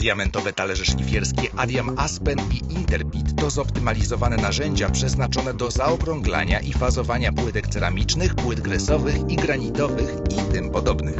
Diamentowe talerze szlifierskie Adiam Aspen i Interbit to zoptymalizowane narzędzia przeznaczone do zaokrąglania i fazowania płytek ceramicznych, płyt gresowych i granitowych i tym podobnych.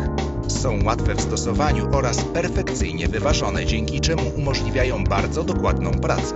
Są łatwe w stosowaniu oraz perfekcyjnie wyważone, dzięki czemu umożliwiają bardzo dokładną pracę.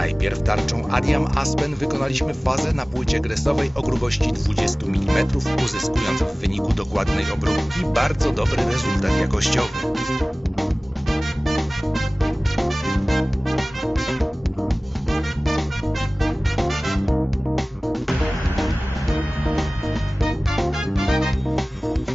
Najpierw tarczą Adiam Aspen wykonaliśmy fazę na płycie gresowej o grubości 20 mm, uzyskując w wyniku dokładnej obróbki bardzo dobry rezultat jakościowy.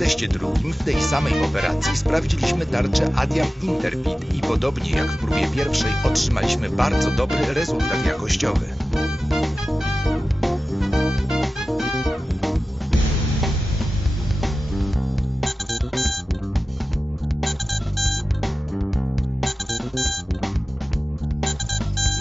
Teście drugim w tej samej operacji sprawdziliśmy tarczę Adiam Interbit i podobnie jak w próbie pierwszej otrzymaliśmy bardzo dobry rezultat jakościowy.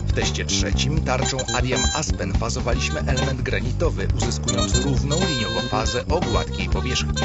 W teście trzecim tarczą Adiam Aspen fazowaliśmy element granitowy, uzyskując równą liniową fazę o gładkiej powierzchni.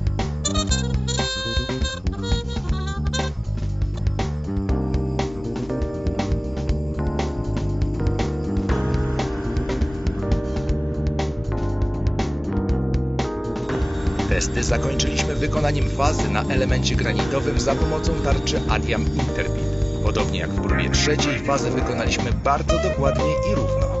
Testy zakończyliśmy wykonaniem fazy na elemencie granitowym za pomocą tarczy Adiam Interbit. Podobnie jak w próbie trzeciej, fazę wykonaliśmy bardzo dokładnie i równo.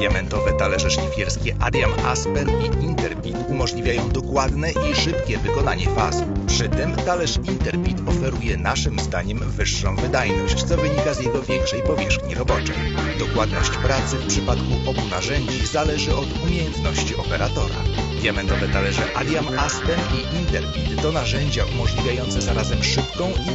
Diamentowe talerze szlifierskie Adiam Aspen i Interbit umożliwiają dokładne i szybkie wykonanie faz. Przy tym talerz Interbit oferuje naszym zdaniem wyższą wydajność, co wynika z jego większej powierzchni roboczej. Dokładność pracy w przypadku obu narzędzi zależy od umiejętności operatora. Diamentowe talerze Adiam Aspen i Interbit to narzędzia umożliwiające zarazem szybką i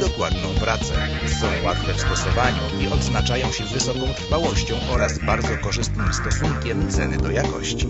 dokładną pracę. Są łatwe w stosowaniu i odznaczają się wysoką trwałością oraz bardzo korzystnym stosunkiem ceny do jakości.